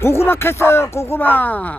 고구마 캤어요 고구마.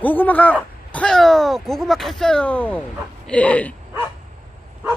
고구마가 커요. 고구마 캤어요.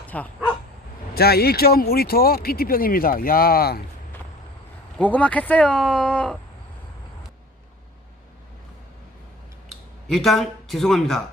자, 자 1.5리터 PT병입니다. 야. 고구마 캤어요. 일단 죄송합니다.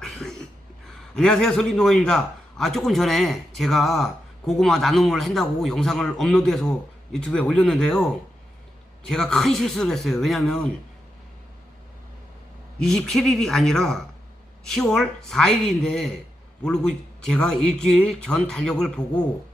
안녕하세요 솔림동원입니다. 아 조금 전에 제가 고구마 나눔을 한다고 영상을 업로드해서 유튜브에 올렸는데요. 제가 큰 실수를 했어요. 왜냐면 27일이 아니라 10월 4일인데 모르고 제가 일주일 전 달력을 보고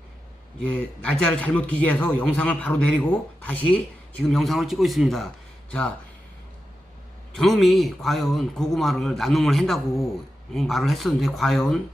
이제 날짜를 잘못 기재해서 영상을 바로 내리고 다시 지금 영상을 찍고 있습니다. 자, 저놈이 과연 고구마를 나눔을 한다고 어, 말을 했었는데 과연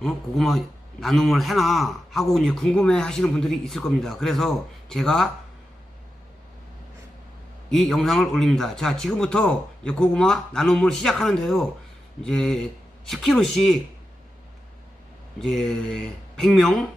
어, 고구마 나눔을 해나 하고 이제 궁금해 하시는 분들이 있을 겁니다. 그래서 제가 이 영상을 올립니다. 자, 지금부터 이제 고구마 나눔을 시작하는데요. 이제 10kg씩 이제 100명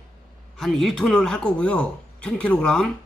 한 1톤을 할 거고요. 1000kg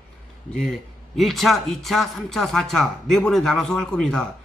이제 1차, 2차, 3차, 4차 네 번에 나눠서 할 겁니다.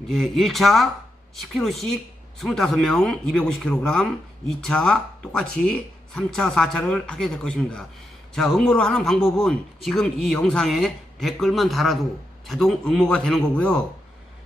이제 1차 10kg씩 25명 250kg 2차 똑같이 3차 4차를 하게 될 것입니다 자 응모를 하는 방법은 지금 이 영상에 댓글만 달아도 자동 응모가 되는 거고요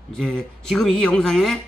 이제 지금 이 영상에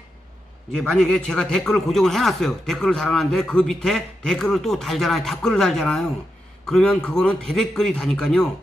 이제 만약에 제가 댓글을 고정을 해놨어요 댓글을 달아놨는데 그 밑에 댓글을 또 달잖아요 답글을 달잖아요 그러면 그거는 대댓글이 다니까요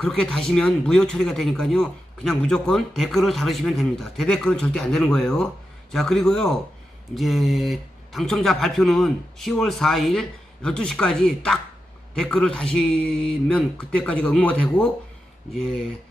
그렇게 다시면 무효 처리가 되니까요. 그냥 무조건 댓글을 달으시면 됩니다. 대댓글은 절대 안 되는 거예요. 자, 그리고요. 이제 당첨자 발표는 10월 4일 12시까지 딱 댓글을 다시면 그때까지가 응모가 되고 이제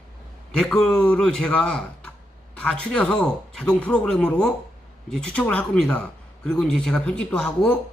댓글을 제가 다, 다 추려서 자동 프로그램으로 이제 추첨을 할 겁니다. 그리고 이제 제가 편집도 하고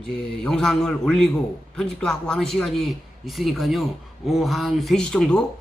이제 영상을 올리고 편집도 하고 하는 시간이 있으니까요. 오후 한 3시 정도?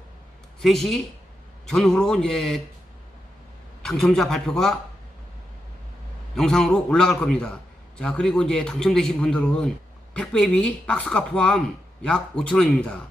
3시 전후로 이제 당첨자 발표가 영상으로 올라갈 겁니다. 자, 그리고 이제 당첨되신 분들은 택배비 박스가 포함 약 5천원입니다.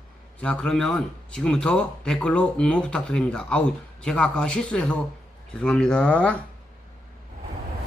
자, 그러면 지금부터 댓글로 응모 부탁드립니다. 아우, 제가 아까 실수해서 죄송합니다.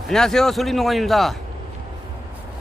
안녕하세요. 솔림농원입니다.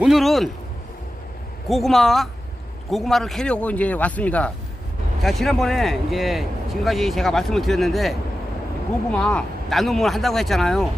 오늘은 고구마 고구마를 캐려고 이제 왔습니다. 자 지난번에 이제 지금까지 제가 말씀을 드렸는데 고구마 나눔을 한다고 했잖아요.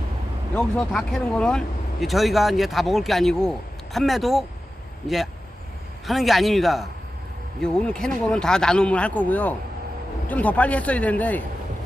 여기서 다 캐는 거는 이제 저희가 이제 다 먹을 게 아니고 판매도 이제 하는 게 아닙니다. 이제 오늘 캐는 거는 다 나눔을 할 거고요. 좀 더 빨리 했어야 되는데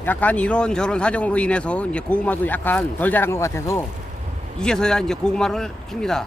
약간 이런 저런 사정으로 인해서 이제 고구마도 약간 덜 자란 것 같아서 이제서야 이제 고구마를 킵니다.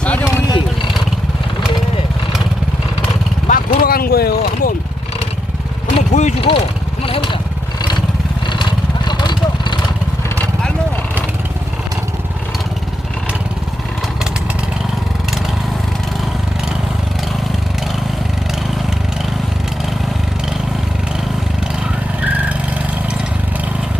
사정이 막 돌아가는 거예요. 한번 한번 보여주고 한번 해보자. 아까 거기서 말로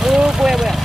어, 어, 뭐야, 뭐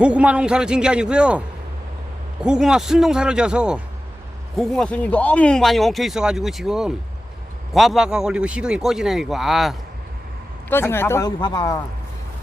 고구마 농사를 진게 아니고요. 고구마 순 농사를 져서 고구마 순이 너무 많이 엉켜 있어가지고 지금 과부하가 걸리고 시동이 꺼지네요 이거. 아, 봐봐 또? 여기 봐봐.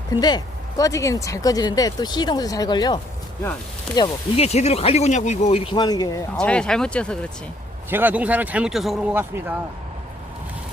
근데 꺼지긴 잘 꺼지는데 또 시동도 잘 걸려. 야, 그죠 여보? 이게 제대로 갈리고냐고 이거 이렇게 많은 게. 아우, 자기가 잘못 지어서 그렇지. 제가 농사를 잘못 져서 그런 것 같습니다.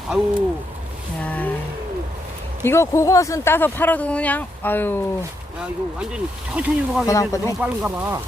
아유, 야. 이거 고구마순 따서 팔아도 그냥 아유 야 이거 완전 천천히 들어가게 되는데 왔거든. 너무 빠른가 봐.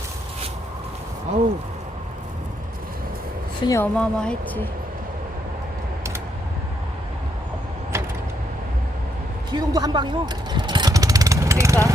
아우, 순이 어마어마했지. 시동도 한 방이요? 그러니까.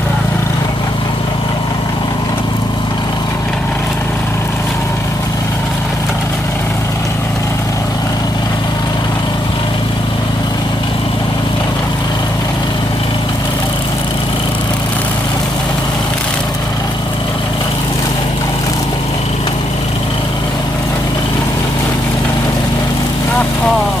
어.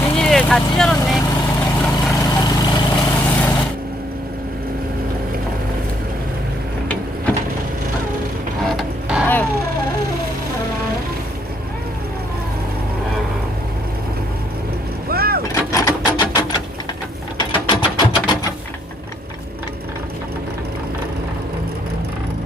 비닐을 다 찢어놓네. 아유.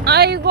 아이고.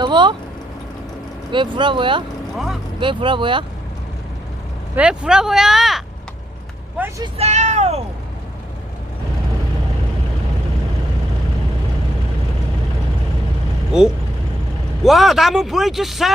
여보? 왜 브라보야? 어? 왜 브라보야? 왜 브라보야? 멋있어요! 오, 와, 나 한번 보여주세요.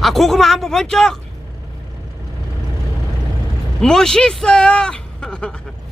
아, 고구마 한번 번쩍. 멋있어요.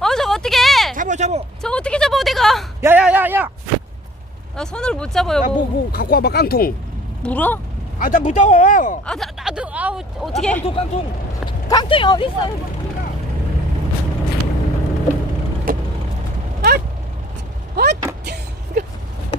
어, 저거 어떻게? 잡아, 잡아. 저거 어떻게 잡아, 내가? 야, 야, 야, 야. 나 손으로 못 잡아, 야, 여보. 뭐, 뭐 갖고 와봐, 깡통. 물어? 아, 나 무서워. 아, 나, 나도, 아우, 아, 어떻게? 깡통, 깡통. 강통이 어딨어? 아, 어,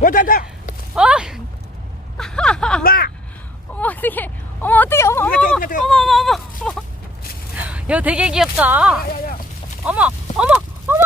어, 잡자. 어, 마. 어머, 어떻게? 어머, 어떻게? 어머, 어머, 어머. 어머, 어머, 어머, 어머. 야, 되게 귀엽다. 야, 야. 어머, 어머, 어머, 어머,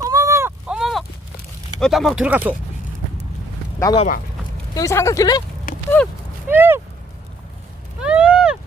어머, 어머, 어머, 어머. 어, 땀방 들어갔어. 나와봐. 여기 장갑 길래? 으, 으, 으.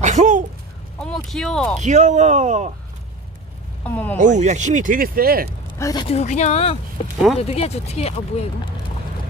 아우, 어머, 귀여워. 귀여워. 어머, 어머, 어머. 어우, 야, 힘이 되게 세. 아유, 나너 그냥. 어? 너 느끼하지 어떻게? 아, 뭐야 이거?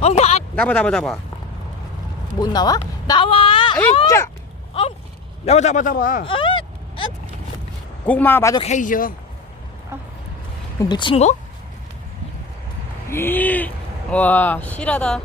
아, 이거 아, 나봐, 나봐, 나봐. 못 나와? 나와. 에이짜! 어, 나봐, 나봐, 나봐. 고구마 마저. 이거 묻힌 거? 와, 실하다.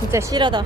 진짜 실하다.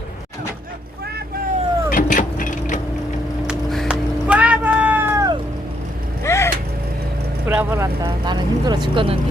브라보란다. 나는 힘들어 죽겠는데.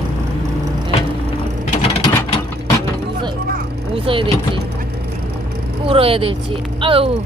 에. 웃어, 웃어야 될지, 울어야 될지. 아유,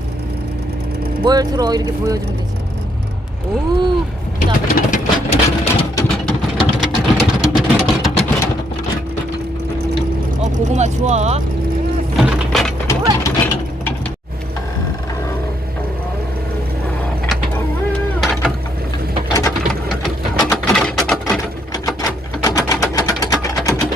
뭘 들어 이렇게 보여주면 되지. 오, 나. 어, 고구마 좋아.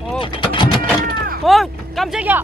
어, 어, 깜짝이야.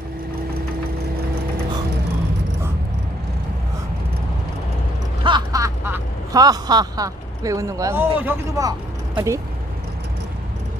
하하하. 왜 웃는 거야? 근데? 어, 저기도 봐. 어디?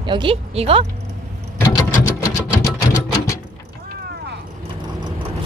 여기? 이거?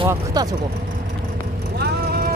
와 크다 저거! 아!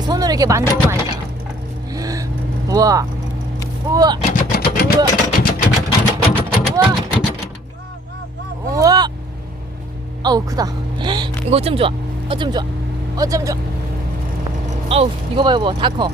손으로 이렇게. 우와. 우와. 우와. 우와. 우와. 어우, 크다. 이거 어쩜 좋아. 어쩜 좋아. 어쩜 좋아. 어우, 이거 봐요, 봐. 다 커.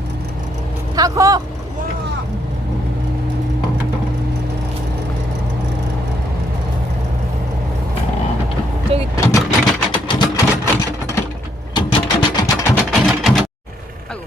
다 커! 저기. 아이고.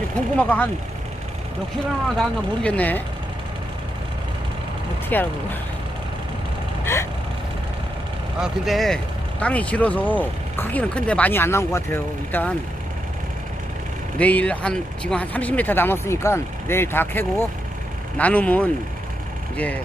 이 고구마가 한 몇 킬로나 나왔나 모르겠네. 어떻게 알아, 그걸. 아, 근데 땅이 질어서 크기는 큰데 많이 안 나온 것 같아요. 일단 내일 한 지금 한 30m 남았으니까 내일 다 캐고 나누면 이제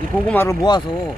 이 고구마를 모아서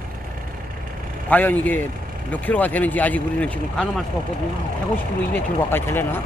과연 이게 몇 킬로가 되는지 아직 우리는 지금 가늠할 수가 없거든요. 150kg, 200kg 가까이 되려나?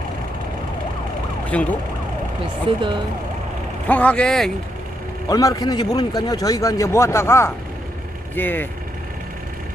그 정도? 글쎄다. 정확하게 얼마를 캤는지 모르니까요. 저희가 이제 모았다가 이제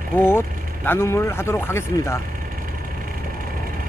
곧 나눔을 하도록 하겠습니다.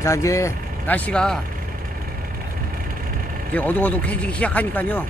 자, 이제 날씨가 이제 어둑어둑해지기 시작하니까요.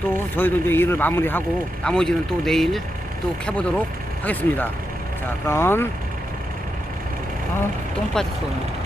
또 저희도 이제 일을 마무리하고 나머지는 또 내일 또 캐보도록 하겠습니다. 자, 그럼 아, 똥 빠졌어, 오늘.